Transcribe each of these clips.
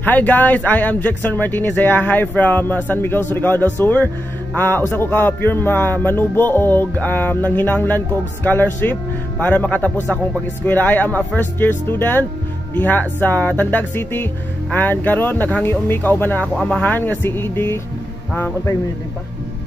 Hi guys, I am Jackson Martinez Ayahay from uh, San Miguel, Surigao del Sur. Uh, usa ko ka pure ma manubo og um, nang hinanglan ko og scholarship para makatapos akong pag-eskwela. I am a first year student diha sa Tandag City and karon naghangi umi kauban na ako amahan nga si ED um unpay minute pa?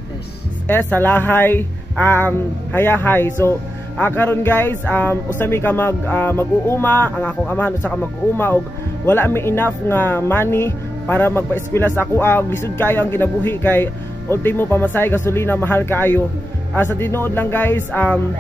Yes. Eh Salahay um Hayahay. So uh, karon guys um usami ka mag uh, mag-uuma ang akong amahan usa ka mag-uuma og wala mi enough nga money para magpa-eskwela sa ako. Uh, lisod kayo ang kinabuhi kay ultimo pamasahe gasolina mahal kaayo. Uh, sa tinuod lang guys um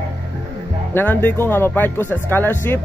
nangandoy ko nga mapart ko sa scholarship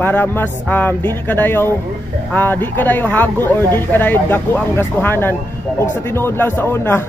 para mas um, dili kadayo uh, dili kadayo hago or dili kadayo dako ang gastuhanan. Ug sa tinuod lang sa una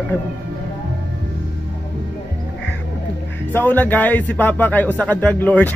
sa una guys si Papa kay usa ka drug lord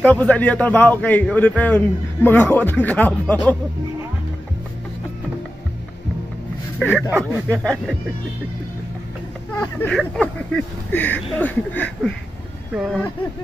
Tapos sa niya trabaho kay ano pa yun, mga watang kabaw.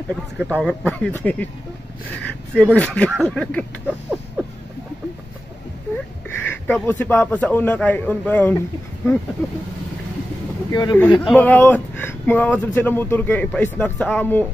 Ako si katawag pa yun eh. Sige magsigalan ka Tapos si Papa sa una kay un pa yun. Mangawat, mangawat sa sila motor kay ipa-snack sa amo.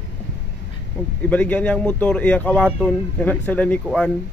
Ibaligyan niya ang motor, iya kawaton, sila ni Kuan,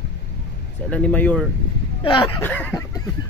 sila ni Mayor.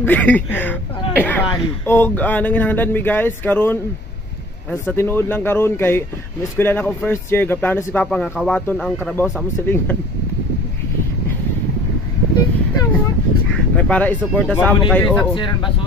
okay. Og uh, nanginhanglan mi guys karon sa tinuod lang karon kay eskwela na ako first year gaplano si Papa nga kawaton ang trabaho sa among silingan. kay para isuporta sa amo kay oo.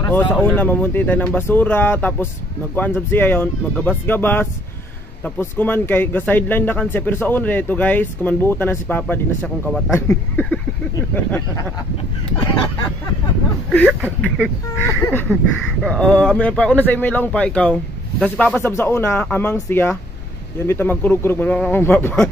Oh, sa una mamunti tayo ng basura tapos nagkuan sab siya yon maggabas-gabas. Tapos kuman kay ga sideline na kan siya pero sa una dito guys, kuman buutan na si Papa di na siya kung kawatan. Oo, uh, amin pa una sa email lang pa ikaw. Kasi Papa sab sa una amang siya yan bita magkurug-kurug mo lang baba.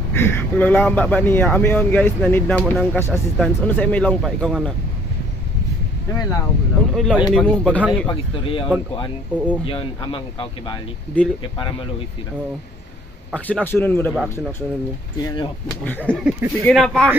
Maglang baba niya. Ami on guys, na need na mo ng cash assistance. Ano sa email lang pa ikaw nga na. May lao ko lang. Ano lang ni mo baghang pag istorya on kuan. Oo. Yon amang kaw kibali. Dili kay para maluwit sila. Oo. Action actionon mo na ba? Action actionon mo. Sige na pa.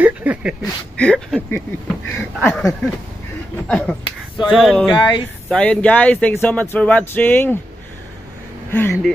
so, so ayun guys. So ayun guys, thank you so much for watching. Hindi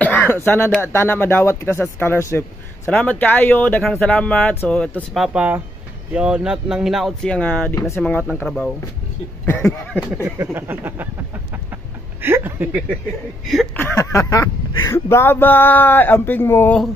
sana da, tana madawat kita sa scholarship. Salamat kaayo, daghang salamat. So ito si Papa. Yo, nat nang hinaot siya nga di na siya mangat ng trabaho. Bye bye, amping mo.